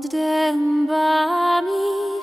Pod dębami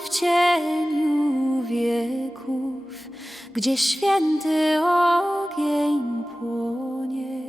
w cieniu wieków, gdzie święty ogień płonie.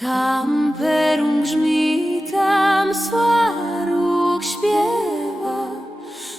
Tam perun grzmi, tam słaruch śpiewa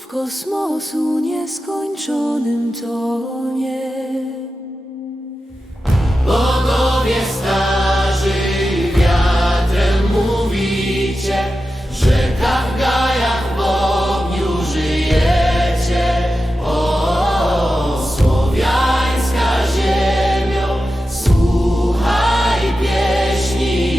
w kosmosu nieskończonym tonie.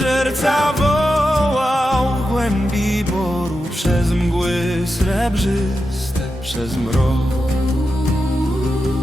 Żerca wołał w głębi boru przez mgły srebrzyste, przez mrok.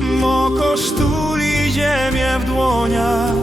Moko sztuli ziemię w dłoniach,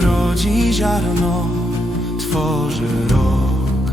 rodzi ziarno, tworzy rok.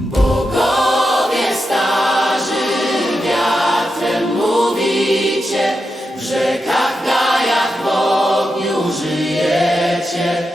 Bogowie starzy wiatrem mówicie, w rzekach, gajach, w ogniu żyjecie.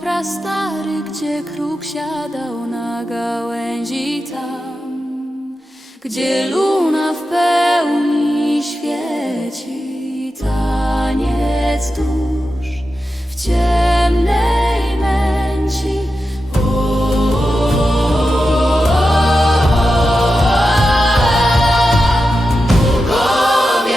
Prastary, gdzie kruk siadał na gałęzi tam, gdzie luna w pełni świeci, taniec dusz w ciele